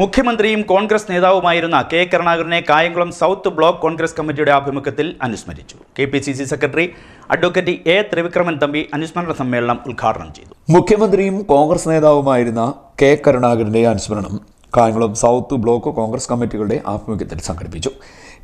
മുഖ്യമന്ത്രിയും കോൺഗ്രസ് നേതാവുമായിരുന്ന കെ കരുണാകരനെ കായംകുളം സൗത്ത് ബ്ലോക്ക് കോൺഗ്രസ് കമ്മിറ്റിയുടെ ആഭിമുഖ്യത്തിൽ അനുസ്മരിച്ചു. K P C C secretary advocate A Trivikraman Thampi അനുസ്മരണ സമ്മേളനം ഉദ്ഘാടനം ചെയ്തു. മുഖ്യമന്ത്രിയും കോൺഗ്രസ് നേതാവുമായിരുന്ന കെ കരുണാകരന്റെ അനുസ്മരണം കായംകുളം സൗത്ത് ബ്ലോക്ക് കോൺഗ്രസ് കമ്മിറ്റികളുടെ ആഭിമുഖ്യത്തിൽ സംഘടിപ്പിച്ചു.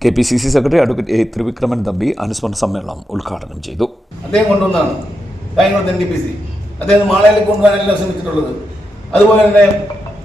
K P C C secretary advocate A Trivikraman Thampi അനുസ്മരണ സമ്മേളനം ഉദ്ഘാടനം ചെയ്തു. അദ്ദേഹം കൊണ്ടുവന്നതാണ്. കായംകുളത്ത് എൻ ഡി പി സി. അദ്ദേഹം മാളയിലേക്ക് കൊണ്ടുപോകാനല്ല ശ്രമിച്ചിട്ടുള്ളത്. അതുപോലെ തന്നെ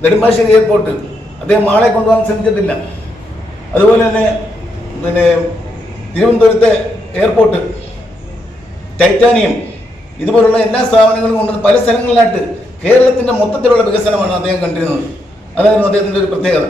നെടുമ്പാശ്ശേരി എയർപോർട്ട് അദ്ദേഹം മാളെ കൊണ്ടുപോകാൻ ശ്രമിച്ചിട്ടില്ല. അതുപോലെ തന്നെ പിന്നെ തിരുവനന്തപുരത്തെ എയർപോർട്ട് ടൈറ്റാനിയം ഇതുപോലുള്ള എല്ലാ സ്ഥാപനങ്ങളും കൊണ്ട് പല സ്ഥലങ്ങളിലായിട്ട് കേരളത്തിന്റെ മൊത്തത്തിലുള്ള വികസനമാണ് അദ്ദേഹം കണ്ടിരുന്നത്. അതായിരുന്നു അദ്ദേഹത്തിന്റെ ഒരു പ്രത്യേകത.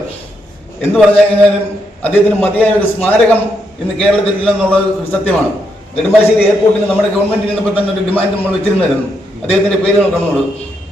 എന്ന് പറഞ്ഞു കഴിഞ്ഞാലും അദ്ദേഹത്തിന് മതിയായ ഒരു സ്മാരകം ഇന്ന് കേരളത്തിൽ ഇല്ലെന്നുള്ളത് ഒരു സത്യമാണ്. നെടുമ്പാശ്ശേരി എയർപോർട്ടിന് നമ്മുടെ ഗവൺമെന്റിൽ നിന്നപ്പോൾ തന്നെ ഒരു ഡിമാൻഡ് നമ്മൾ വെച്ചിരുന്നായിരുന്നു. അദ്ദേഹത്തിന്റെ പേര് നോക്കണമെന്നുള്ളത്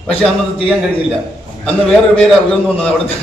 പക്ഷെ അന്നത് ചെയ്യാൻ കഴിഞ്ഞില്ല. അന്ന് വേറൊരു പേരാണ് ഉയർന്നു വന്നത് അവിടുത്തെ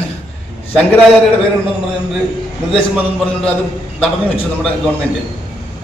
ശങ്കരാചാര്യയുടെ പേരുണ്ടെന്ന് പറഞ്ഞുകൊണ്ട് നിർദ്ദേശം വന്നെന്ന് പറഞ്ഞുകൊണ്ട് അത് നടന്നു വെച്ചു നമ്മുടെ ഗവൺമെന്റ്.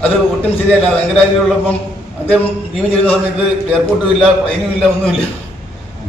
അത് ഒട്ടും ശരിയല്ല. ശങ്കരാചാര്യയുള്ളപ്പം അദ്ദേഹം ജീവിച്ചിരുന്ന സമയത്ത് എയർപോർട്ടും ഇല്ല ട്രെയിനും ഇല്ല ഒന്നുമില്ല.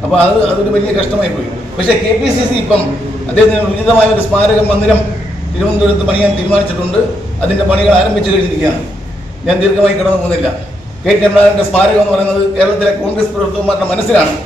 അപ്പോൾ അത് അതൊരു വലിയ കഷ്ടമായി പോയി. പക്ഷേ കെ പി സി സി ഇപ്പം അദ്ദേഹത്തിന് ഉചിതമായ ഒരു സ്മാരക മന്ദിരം തിരുവനന്തപുരത്ത് പണിയാൻ തീരുമാനിച്ചിട്ടുണ്ട്. അതിന്റെ പണികൾ ആരംഭിച്ചു കഴിഞ്ഞിരിക്കുകയാണ്. ഞാൻ ദീർഘമായി കടന്നു പോകുന്നില്ല. കെ. കരുണാകരന്റെ സ്മാരകം എന്ന് പറയുന്നത് കേരളത്തിലെ കോൺഗ്രസ് പ്രവർത്തകന്മാരുടെ മനസ്സിലാണ്.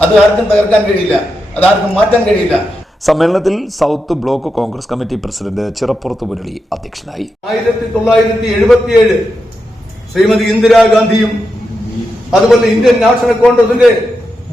അത് ആർക്കും തകർക്കാൻ കഴിയില്ല. അത് ആർക്കും മാറ്റാൻ കഴിയില്ല. സമ്മേളനത്തിൽ south block Congress committee president Chirappurath Murali അധ്യക്ഷനായി. ആയിരത്തി തൊള്ളായിരത്തി എഴുപത്തിയേഴ് ശ്രീമതി ഇന്ദിരാഗാന്ധിയും അതുപോലെ ഇന്ത്യൻ നാഷണൽ കോൺഗ്രസിന്റെ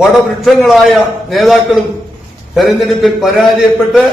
വടവൃക്ഷങ്ങളായ നേതാക്കളും തെരഞ്ഞെടുപ്പിൽ പരാജയപ്പെട്ട്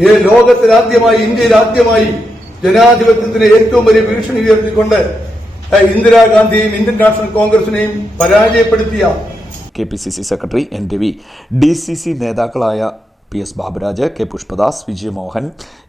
ഈ ലോകത്തിലാദ്യമായി ഇന്ത്യയിൽ ആദ്യമായി ജനാധിപത്യത്തിന് ഏറ്റവും വലിയ ഭീഷണി ഉയർത്തിക്കൊണ്ട് ഇന്ദിരാഗാന്ധിയും ഇന്ദിരാഗാന്ധിയെയും ഇന്ത്യൻ നാഷണൽ കോൺഗ്രസിനെയും പരാജയപ്പെടുത്തിയ K P C C secretary N Ravi D C C നേതാക്കളായ P S Baburaj K Pushpadas Vijayamohan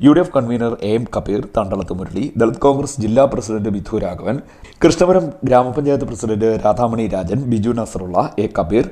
U D F convener A M Kabeer Thandalath Murali Dalit Congress ജില്ലാ പ്രസിഡന്റ് മിഥു രാഘവൻ കൃഷ്ണപുരം ഗ്രാമപഞ്ചായത്ത് president Radhamani Rajan Biju Nasarulla A Kabeer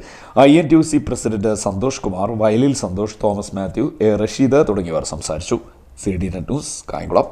I N T C president Santhosh Kumar Vayalil Santhosh Thomas Mathew A Rasheed തുടങ്ങിയവർ സംസാരിച്ചു. C D net news Kayamkulam.